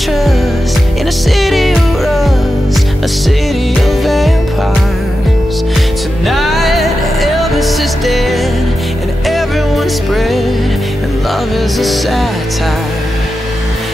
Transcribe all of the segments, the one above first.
trust in a city of rust, a city of vampires. Tonight, Elvis is dead, and everyone's spread, and love is a satire.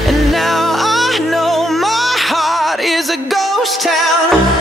And now I know my heart is a ghost town.